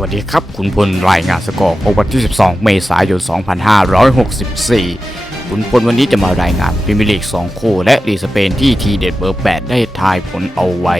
วัสดีครับ คุณพลรายงานสกอร์ของวันที่ 12 เมษายน 2564 คุณพลวันนี้จะมารายงานพรีเมียร์ลีก 2 คู่ และลีสเปนที่ทีเด็ดเบอร์ 8 ได้ทายผลเอาไว้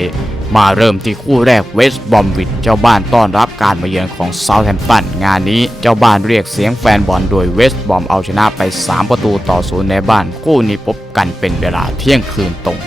มาเริ่มที่คู่แรกเวสต์บอมวิดเจ้าบ้านต้อนรับการมาเยือนของเซาท์แฮมป์ตันงานนี้เจ้าบ้านเรียกเสียงแฟนบอลโดยเวสต์บอมเอาชนะไป 3 ประตูต่อศูนย์ในบ้านคู่นี้พบกันเป็นเวลาเที่ยงคืนตรง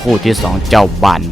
คู่ที่ 2 เจ้าบ้าน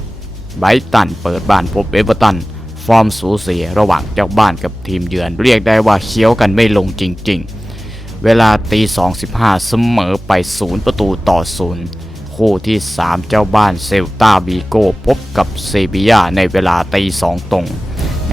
ไบรตันเปิดบ้านพบเอเวอร์ตัน ร์มสูสีระหว่างเจ้าบ้านกับทีมเยือน เรียกได้ว่าเคี้ยวกันไม่ลงจริง ๆ เวลาตี2.15 เสมอไป 0 ประตูต่อ 0 คู่ที่ 3 เจ้าบ้านเซลตาบีโกพบกับเซบียาในเวลาตี2ตรง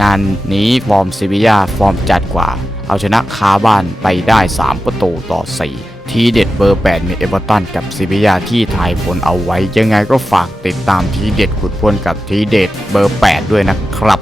งานนี้ฟอร์มเซบียาฟอร์มจัดกว่า เอาชนะคาบ้านไปได้ 3 ประตูต่อ 4ทีเด็ดเบอร์ 8 มีเอเวอร์ตันกับซีบียาที่ทายผลเอาไว้ ยังไงก็ฝากติดตามทีเด็ดขุดพลกับทีเด็ดเบอร์ 8 ด้วยนะครับ